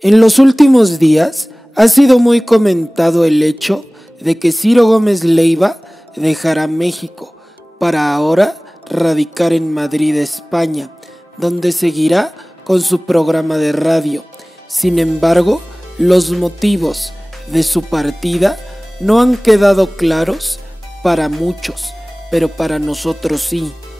En los últimos días ha sido muy comentado el hecho de que Ciro Gómez Leiva dejará México para ahora radicar en Madrid, España, donde seguirá con su programa de radio. Sin embargo, los motivos de su partida no han quedado claros para muchos, pero para nosotros sí,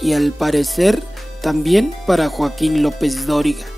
y al parecer también para Joaquín López Dóriga.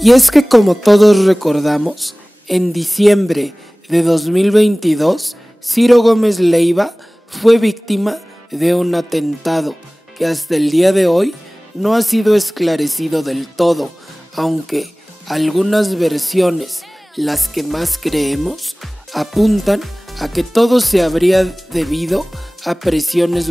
Y es que como todos recordamos, en diciembre de 2022, Ciro Gómez Leiva fue víctima de un atentado que hasta el día de hoy no ha sido esclarecido del todo, aunque algunas versiones, las que más creemos, apuntan a que todo se habría debido a presiones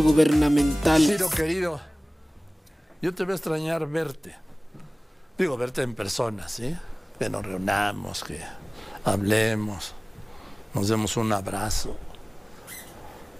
gubernamentales. Ciro querido, yo te voy a extrañar verte. Digo, verte en persona, ¿sí? Que nos reunamos, que hablemos, nos demos un abrazo.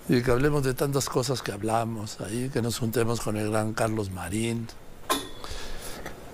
Y que hablemos de tantas cosas que hablamos ahí, que nos juntemos con el gran Carlos Marín.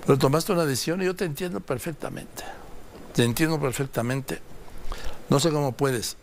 Pero tomaste una decisión y yo te entiendo perfectamente. Te entiendo perfectamente. No sé cómo puedes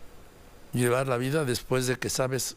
llevar la vida después de que sabes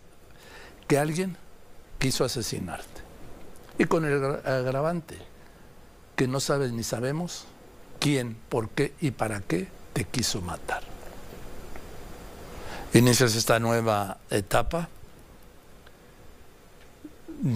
que alguien quiso asesinarte. Y con el agravante que no sabes ni sabemos quién, por qué y para qué te quiso matar. Inicias esta nueva etapa.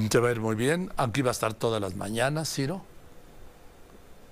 Te va a ir muy bien. Aquí va a estar todas las mañanas, Ciro.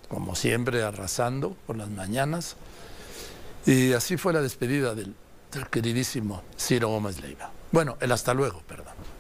Como siempre, arrasando por las mañanas. Y así fue la despedida del, del queridísimo Ciro Gómez Leiva. Bueno, el hasta luego, perdón.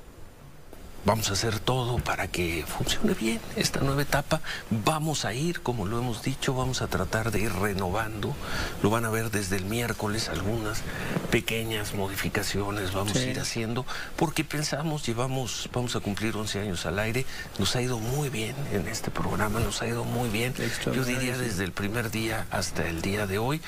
Vamos a hacer todo para que funcione bien esta nueva etapa. Vamos a ir, como lo hemos dicho, vamos a tratar de ir renovando. Lo van a ver desde el miércoles, algunas pequeñas modificaciones vamos a ir haciendo, porque pensamos, llevamos, vamos a cumplir 11 años al aire, nos ha ido muy bien en este programa, nos ha ido muy bien. Yo diría desde el primer día hasta el día de hoy,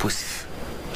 pues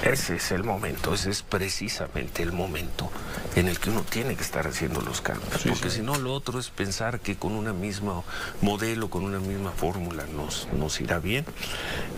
ese es el momento, ese es precisamente el momento en el que uno tiene que estar haciendo los cambios. porque si no, lo otro es pensar que con una misma modelo, con una misma fórmula nos, nos irá bien.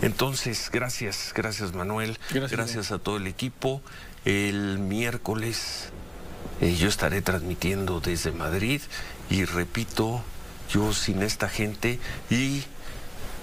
Entonces, gracias, gracias Manuel, gracias, a todo el equipo. El miércoles eh, yo estaré transmitiendo desde Madrid y repito, yo sin esta gente y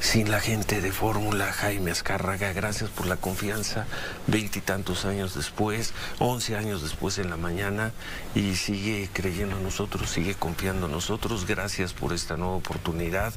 sin la gente de Fórmula, Jaime Azcárraga, gracias por la confianza, veintitantos años después, once años después en la mañana, y sigue creyendo en nosotros, sigue confiando en nosotros, gracias por esta nueva oportunidad,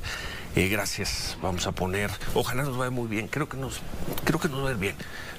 eh, gracias, vamos a poner, ojalá nos vaya muy bien, creo que nos, creo que nos va a ir bien,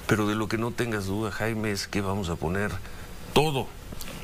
pero de lo que no tengas duda, Jaime, es que vamos a poner todo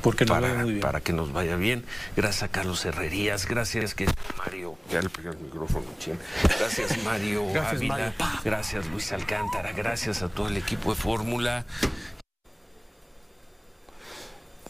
porque para, para que nos vaya bien. Gracias a Carlos Herrerías, gracias que Mario, ya le pegué el micrófono, ching. Gracias Mario Gracias, Ávila, Mario. gracias Luis Alcántara, gracias a todo el equipo de Fórmula.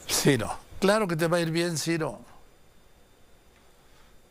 Ciro, claro que te va a ir bien, Ciro.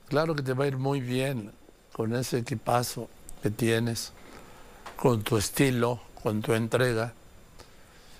Claro que te va a ir muy bien con ese equipazo que tienes, con tu estilo, con tu entrega.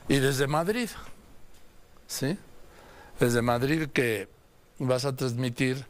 Y desde Madrid, ¿sí? Desde Madrid que vas a transmitir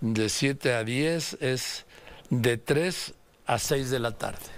de 7 a 10 es de 3 a 6 de la tarde.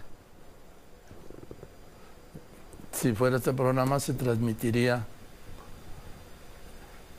Si fuera este programa se transmitiría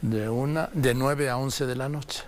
de una de 9 a 11 de la noche.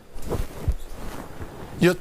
Yo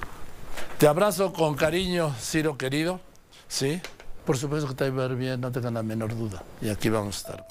te abrazo con cariño, Ciro querido. Sí, por supuesto que te va a ver bien, no tengan la menor duda. Y aquí vamos a estar.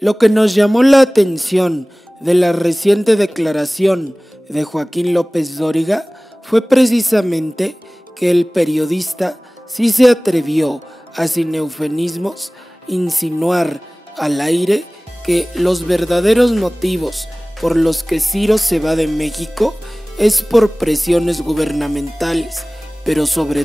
Lo que nos llamó la atención de la reciente declaración de Joaquín López Dóriga fue precisamente que el periodista sí se atrevió a sin eufemismos insinuar al aire que los verdaderos motivos por los que Ciro se va de México es por presiones gubernamentales, pero sobre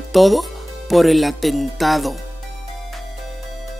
todo por el atentado.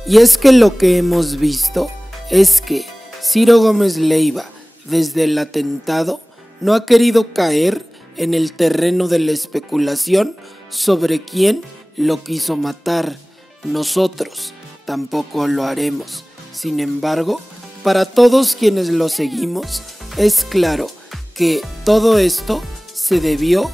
Y es que lo que hemos visto es que Ciro Gómez Leiva, desde el atentado, no ha querido caer en el terreno de la especulación sobre quién lo quiso matar. Nosotros tampoco lo haremos. Sin embargo, para todos quienes lo seguimos, es claro que todo esto se debió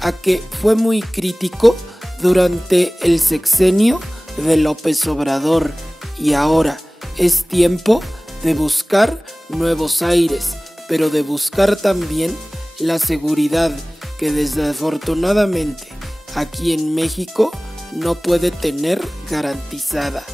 a que fue muy crítico durante el sexenio de López Obrador y ahora es tiempo de buscar nuevos aires, pero de buscar también la seguridad que desafortunadamente aquí en México no puede tener garantizada.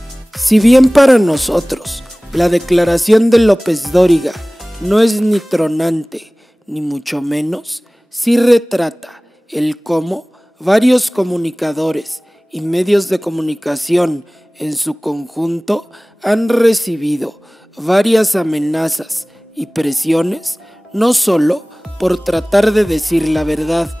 Si bien para nosotros la declaración de López Dóriga no es ni tronante, ni mucho menos, sí retrata el cómo varios comunicadores y medios de comunicación en su conjunto han recibido varias amenazas y presiones no solo por tratar de decir la verdad,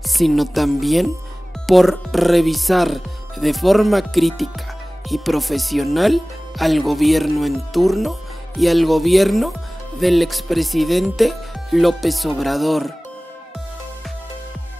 sino también por revisar de forma crítica y profesional al gobierno en turno y al gobierno del expresidente López Obrador.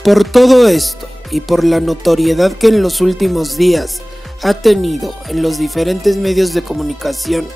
Por todo esto y por la notoriedad que en los últimos días ha tenido en los diferentes medios de comunicación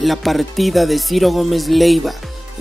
la partida de Ciro Gómez Leiva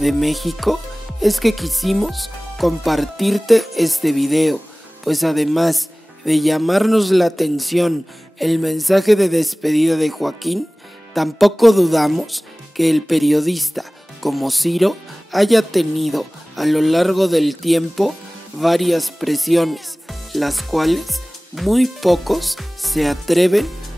de México, es que quisimos compartirte este video, pues además de llamarnos la atención el mensaje de despedida de Joaquín, tampoco dudamos que el periodista como Ciro haya tenido a lo largo del tiempo varias presiones, las cuales muy pocos se atreven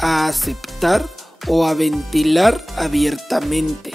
a aceptar o a ventilar abiertamente.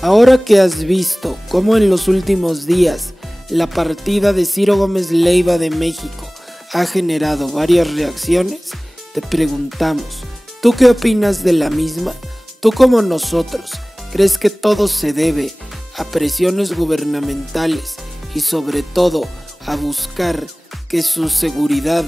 Ahora que has visto cómo en los últimos días la partida de Ciro Gómez Leiva de México ha generado varias reacciones, te preguntamos, ¿tú qué opinas de la misma? ¿Tú como nosotros crees que todo se debe a presiones gubernamentales y sobre todo a buscar que su seguridad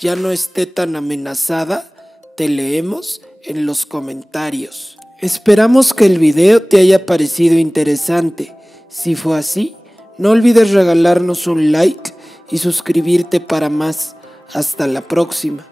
ya no esté tan amenazada? Te leemos en los comentarios. Esperamos que el video te haya parecido interesante. Si fue así, no olvides regalarnos un like y suscribirte para más. Hasta la próxima.